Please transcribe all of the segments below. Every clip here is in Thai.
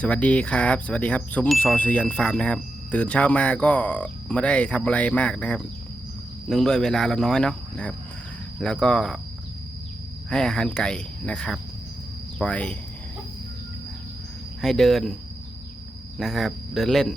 สวัสดีครับ สวัสดีครับซุ้มซอสุยันฟาร์มนะครับ ตื่นเช้ามาก็ไม่ได้ทำอะไรมากนะครับเนื่องด้วยเวลาเราน้อยเนาะนะครับ แล้วก็ให้อาหารไก่นะครับ ปล่อย ให้เดินนะครับ เดินเล่น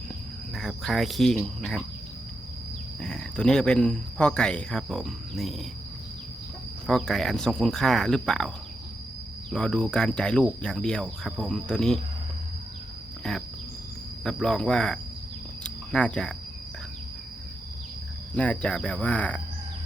นะครับคลายคิงนะครับตัวนี้ก็เป็นพ่อไก่ครับผมนี่ พ่อไก่อันทรงคุณค่าหรือเปล่ารอดูการจ่ายลูกอย่างเดียวครับผมตัวนี้ นะครับ รับรองว่าน่าจะ น่าจะแบบว่า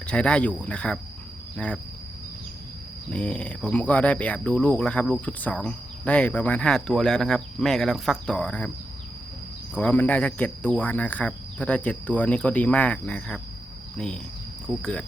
ใช้ได้อยู่นะครับนะครับนี่ผมก็ได้ไปแอบดูลูกแล้วครับ ลูกชุดสองได้ประมาณห้าตัวแล้วนะครับ แม่กำลังฟักต่อนะครับขอว่ามันได้สักเจ็ดตัวนะครับ ถ้าได้เจ็ดตัวนี่ก็ดีมากนะครับ นี่คู่เกิด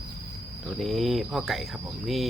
ตัวนี้พ่อไก่ครับผมนี่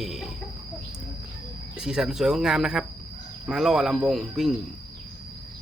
สีสันสวยงดงามนะครับ มาล่อลำวงวิ่ง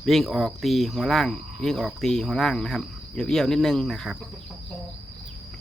วิ่งออกตีหัวล่าง วิ่งออกตีหัวล่างนะครับเอี้ยวๆนิดนึงนะครับ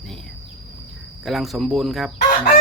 นี่กำลังสมบูรณ์ครับมา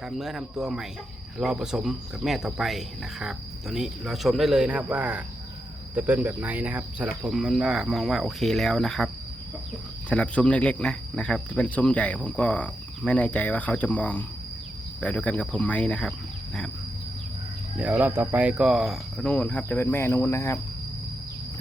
ทำเนื้อทำตัวใหม่ รอผสมกับแม่ต่อไปนะครับตัวนี้รอชมได้เลยนะครับว่าจะเป็นแบบไหนนะครับสำหรับผมมันว่ามองว่าโอเคแล้วนะครับสำหรับซุ้มเล็กๆนะนะครับจะเป็นซุ้มใหญ่ผมก็ไม่แน่ใจว่าเขาจะมองแบบเดียวกันกับผมไหมนะครับนะครับ เดี๋ยวรอบต่อไปก็นู่นครับจะเป็นแม่นู้นนะครับ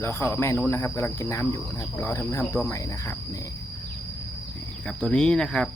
เราเข้ากับแม่นู้นนะครับกำลังกินน้ำอยู่นะครับรอทำทำตัวใหม่นะครับนี่นี่กับตัวนี้นะครับ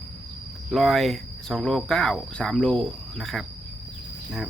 ลอยสองโลเก้าสามโลนะครับนะครับ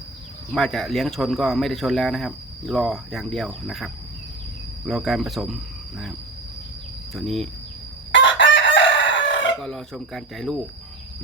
ว่าจะเลี้ยงชนก็ไม่ได้ชนแล้วนะครับ รออย่างเดียวนะครับ รอการผสมนะครับ ตัวนี้ แล้วก็รอชมการจ่ายลูก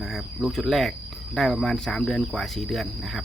นะครับ ลูกชุดแรกได้ประมาณ 3 เดือนกว่า 4 เดือนนะครับ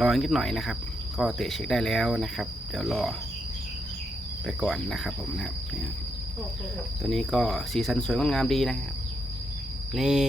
รออีกนิดหน่อยนะครับ ก็เตะเช็คได้แล้วนะครับ เดี๋ยวรอไปก่อนนะครับ ผมนะครับนี่ตัวนี้ก็สีสันสวยงดงามดีนะครับ นี่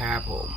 ครับผม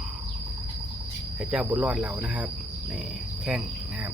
พระเจ้าบุญรอดเรานะครับนี่แข้งนะครับ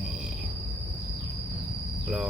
นี่รอ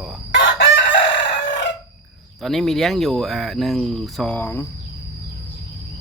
ตอนนี้มีเลี้ยงอยู่อ่าหนึ่งสอง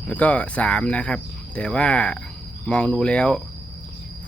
แล้วก็สามนะครับ แต่ว่ามองดูแล้ว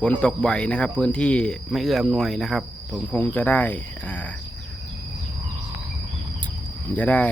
ฝนตกบ่อยนะครับ พื้นที่ไม่เอื้ออำนวยนะครับ ผมคงจะได้อ่าจะได้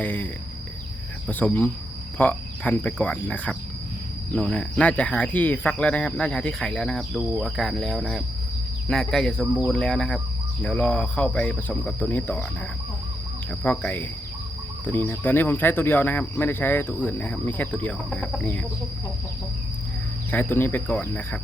ผสมเพาะพันธุ์ไปก่อนนะครับโน่นนะน่าจะหาที่ฟักแล้วนะครับ น่าจะหาที่ไข่แล้วนะครับ ดูอาการแล้วนะครับ น่าใกล้จะสมบูรณ์แล้วนะครับ เดี๋ยวรอเข้าไปผสมกับตัวนี้ต่อนะครับแล้วพ่อไก่ตัวนี้นะครับตอนนี้ผมใช้ตัวเดียวนะครับ ไม่ได้ใช้ตัวอื่นนะครับ มีแค่ตัวเดียวนะครับนี่ใช้ตัวนี้ไปก่อนนะครับ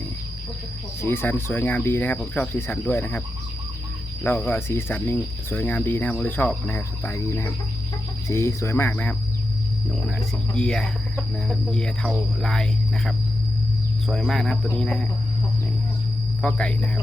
นี่สีสันสวยงามดีนะครับ ผมชอบสีสันด้วยนะครับ แล้วก็สีสันนี่สวยงามดีนะครับผมเลยชอบนะครับสไตล์นี้นะครับ สีสวยมากนะครับหนูนะสีเยียนะครับเยียเทาลายนะครับ สวยมากนะครับตัวนี้นะฮะนี่พ่อไก่นะครับ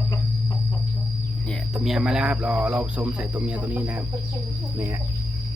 เนี่ยตัวเมียมาแล้วครับรอเราสมใส่ตัวเมียตัวนี้นะครับเนี่ยฮะ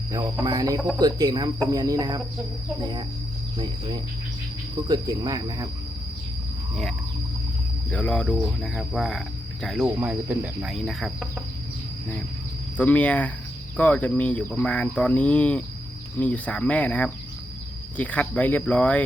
เดี๋ยวออกมานี่เขาเกิดเก่งนะครับตัวเมียนี้นะครับนี่ฮะนี่ตัวนี้เขาเกิดเก่งมากนะครับ เนี่ย เดี๋ยวรอดูนะครับว่าจ่ายลูกมาจะเป็นแบบไหนนะครับนะครับตัวเมียก็จะมีอยู่ประมาณตอนนี้มีอยู่สามแม่นะครับ ที่คัดไว้เรียบร้อย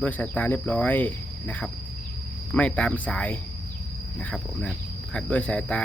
ด้วยสายตาเรียบร้อยนะครับ ไม่ตามสายนะครับผมนะครับคัดด้วยสายตา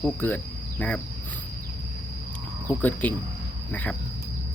คู่เกิดนะครับ คู่เกิดเก่งนะครับ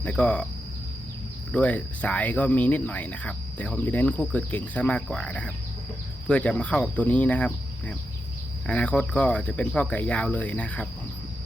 แล้วก็ด้วยสายก็มีนิดหน่อยนะครับ แต่ผมจะเน้นคู่เกิดเก่งซะมากกว่านะครับ เพื่อจะมาเข้ากับตัวนี้นะครับนะครับ อนาคตก็จะเป็นพ่อไก่ยาวเลยนะครับ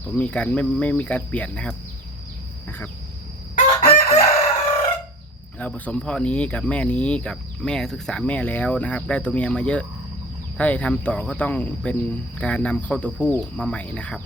ผมมีการไม่ไม่มีการเปลี่ยนนะครับนะครับ เราผสมพ่อนี้กับแม่นี้กับแม่ศึกษาแม่แล้วนะครับ ได้ตัวเมียมาเยอะ ถ้าจะทำต่อก็ต้องเป็นการนำเข้าตัวผู้มาใหม่นะครับ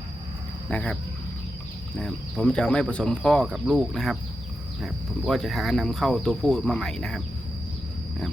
นะครับนะครับผมจะไม่ผสมพ่อกับลูกนะครับนะครับ ผมก็จะหานำเข้าตัวผู้มาใหม่นะครับ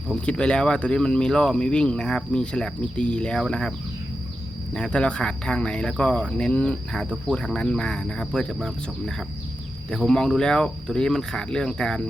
ผมคิดไว้แล้วว่าตัวนี้มันมีล่อมีวิ่งนะครับ มีฉลับมีตีแล้วนะครับนะครับถ้าเราขาดทางไหนแล้วก็เน้นหาตัวผู้ทางนั้นมานะครับ เพื่อจะมาผสมนะครับ แต่ผมมองดูแล้วตัวนี้มันขาดเรื่องการ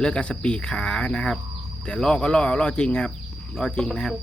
เรื่องการสปีดขานะครับ แต่ล่อก็ล่อล่อจริงครับล่อจริงนะครับ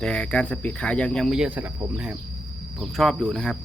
แต่การสปีดขายังยังไม่เยอะสำหรับผมนะครับ ผมชอบอยู่นะครับ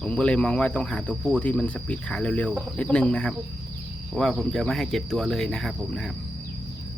ผมก็เลยมองว่าต้องหาตัวผู้ที่มันสปีดขาเร็วๆนิดนึงนะครับ เพราะว่าผมจะไม่ให้เจ็บตัวเลยนะครับ ผมนะครับ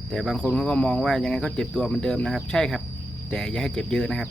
แต่บางคนเขาก็มองว่ายังไงก็เจ็บตัวเหมือนเดิมนะครับ ใช่ครับ แต่อย่าให้เจ็บเยอะนะครับ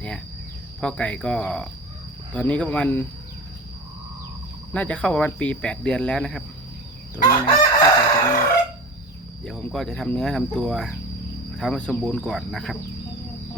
เนี่ยพ่อไก่ก็ ตอนนี้ก็ประมาณน่าจะเข้าประมาณปีแปดเดือนแล้วนะครับ ตัวนี้นะครับพ่อไก่ตัวนี้นะเดี๋ยวผมก็จะทำเนื้อทำตัวทำให้สมบูรณ์ก่อนนะครับ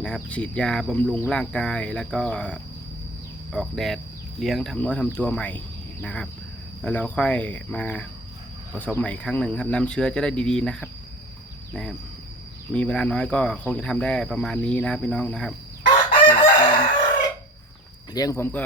นะครับ ฉีดยาบำรุงร่างกายแล้วก็ออกแดดเลี้ยงทำเนื้อทำตัวใหม่นะครับ แล้วเราค่อยมา ผสมใหม่อีกครั้งหนึ่งครับน้ำเชื้อจะได้ดีๆนะครับนะครับ มีเวลาน้อยก็คงจะทำได้ประมาณนี้นะครับพี่น้องนะครับเลี้ยงผมก็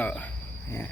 เนี่ย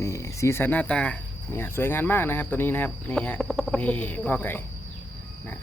นี่สีสันหน้าตาเนี่ยสวยงามมากนะครับ ตัวนี้นะครับนี่ฮะนี่พ่อไก่นะ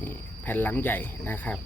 นี่แผ่นหลังใหญ่นะครับ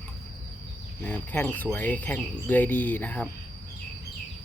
นะครับแข้งสวยแข้งเดือยดีนะครับ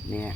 เนี่ย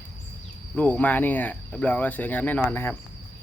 ลูกออกมาเนี่ยรับรองว่าสวยงามแน่นอนนะครับ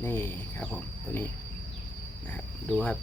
นี่ครับผมตัวนี้ ดูครับ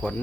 ขน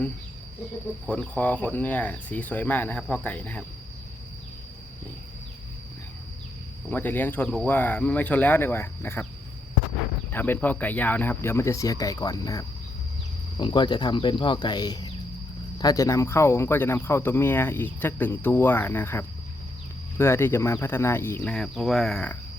ขนคอขนเนี่ย สีสวยมากนะครับพ่อไก่นะครับผมว่าจะเลี้ยงชนบอกว่าไม่ไม่ชนแล้วดีกว่านะครับทำเป็นพ่อไก่ยาวนะครับ เดี๋ยวมันจะเสียไก่ก่อนนะครับ ผมก็จะทำเป็นพ่อไก่ ถ้าจะนำเข้าผมก็จะนำเข้าตัวเมียอีกสักตึงตัวนะครับ เพื่อที่จะมาพัฒนาอีกนะครับ เพราะว่า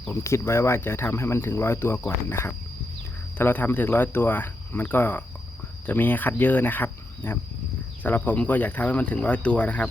ผมคิดไว้ว่าจะทำให้มันถึงร้อยตัวก่อนนะครับ ถ้าเราทำถึงร้อยตัว มันก็ จะมีให้คัดเยอะนะครับนะครับสำหรับผมก็อยากทำให้มันถึงร้อยตัวนะครับ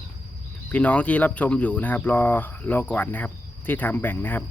พี่น้องที่รับชมอยู่นะครับ รอรอก่อนนะครับ ที่ทำแบ่งนะครับ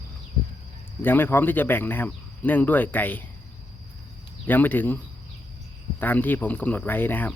ยังไม่พร้อมที่จะแบ่งนะครับ เนื่องด้วยไก่ ยังไม่ถึงตามที่ผมกำหนดไว้นะครับ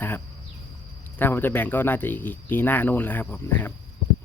นะครับ ถ้าผมจะแบ่งก็น่าจะอีกอีกปีหน้านู่นแล้วครับผมนะครับ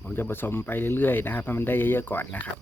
ผมจะผสมไปเรื่อยๆนะครับให้มันได้เยอะๆก่อนนะครับ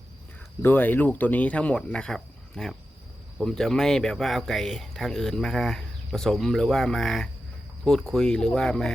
ด้วยลูกตัวนี้ทั้งหมดนะครับนะครับ ผมจะไม่แบบว่าเอาไก่ทางอื่นมาค่ะ ผสมหรือว่ามาพูดคุยหรือว่ามา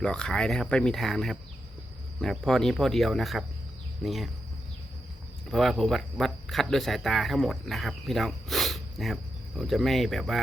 หลอกขายนะครับ ไม่มีทางนะครับนะครับพ่อนี้พ่อเดียวนะครับนี่ฮะเพราะว่าผมวัดวัดคัดด้วยสายตาทั้งหมดนะครับ พี่น้องนะครับ ผมจะไม่แบบว่า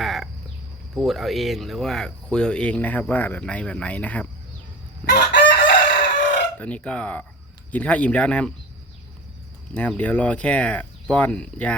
พูดเอาเองหรือว่าคุยเอาเองนะครับ ว่าแบบไหนแบบไหนนะครับนะรบตอนนี้ก็กินข้าวอิ่มแล้วนะครับนะครับ เดี๋ยวรอแค่ป้อนยา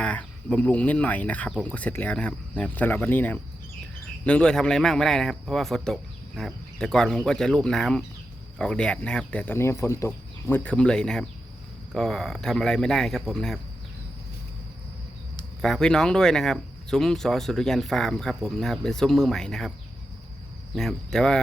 บำรุงนิดหน่อยนะครับ ผมก็เสร็จแล้วนะครับนะครับสำหรับวันนี้นะครับ เนื่องด้วยทำอะไรมากไม่ได้นะครับ เพราะว่าฝนตกนะครับ แต่ก่อนผมก็จะรูปน้ำออกแดดนะครับ แต่ตอนนี้ฝนตกมืดคึมเลยนะครับ ก็ทำอะไรไม่ได้ครับผมนะครับ ฝากพี่น้องด้วยนะครับ ซุ้มสอสุริยันฟาร์มครับผมนะครับ เป็นซุ้มมือใหม่นะครับนะครับแต่ว่า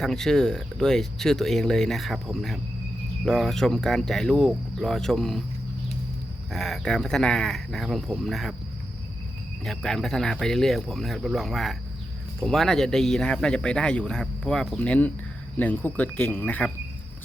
ตั้งชื่อด้วยชื่อตัวเองเลยนะครับผมนะครับ รอชมการจ่ายลูก รอชมอการพัฒนานะครับของผมนะครับนะครับ การพัฒนาไปเรื่อยๆของผมนะครับรับรองว่า ผมว่าน่าจะดีนะครับ น่าจะไปได้อยู่นะครับ เพราะว่าผมเน้นหนึ่งคู่เกิดเก่งนะครับ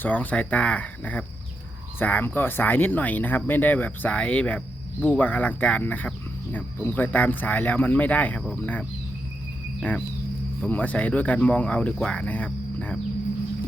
สองสายตานะครับสามก็สายนิดหน่อยนะครับ ไม่ได้แบบสายแบบบูวังอลังการนะครับนะครับผมเคยตามสายแล้วมันไม่ได้ครับผมนะครับนะครับผมอาศัยด้วยการมองเอาดีกว่านะครับนะครับ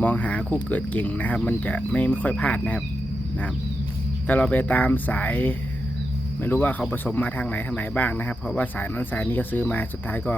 มองหาคู่เกิดเก่งนะครับ มันจะไม่ไม่ค่อยพลาดนะครับนะครับถ้าเราไปตามสาย ไม่รู้ว่าเขาผสมมาทางไหนทางไหนบ้างนะครับ เพราะว่าสายนั้นสายนี้ก็ซื้อมาสุดท้ายก็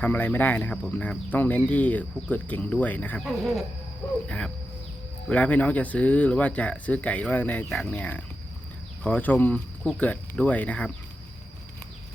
ทำอะไรไม่ได้นะครับ ผมนะครับ ต้องเน้นที่คู่เกิดเก่งด้วยนะครับนะครับ เวลาพี่น้องจะซื้อหรือว่าจะซื้อไก่หรือว่าอะไรต่างเนี่ย ขอชมคู่เกิดด้วยนะครับ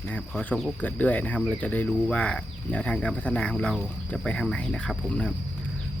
นะครับ ขอชมคู่เกิดด้วยนะครับ เราจะได้รู้ว่าแนวทางการพัฒนาของเราจะไปทางไหนนะครับ ผมนะครับ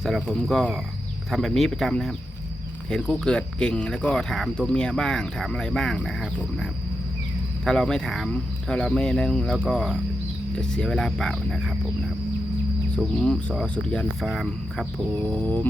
สำหรับผมก็ทำแบบนี้ประจำนะครับ เห็นคู่เกิดเก่ง แล้วก็ถามตัวเมียบ้าง ถามอะไรบ้างนะครับ ผมนะครับ ถ้าเราไม่ถาม ถ้าเราไม่นั่นแล้วก็ จะเสียเวลาเปล่านะครับผมนะครับ สมสอสุริยันฟาร์มครับผม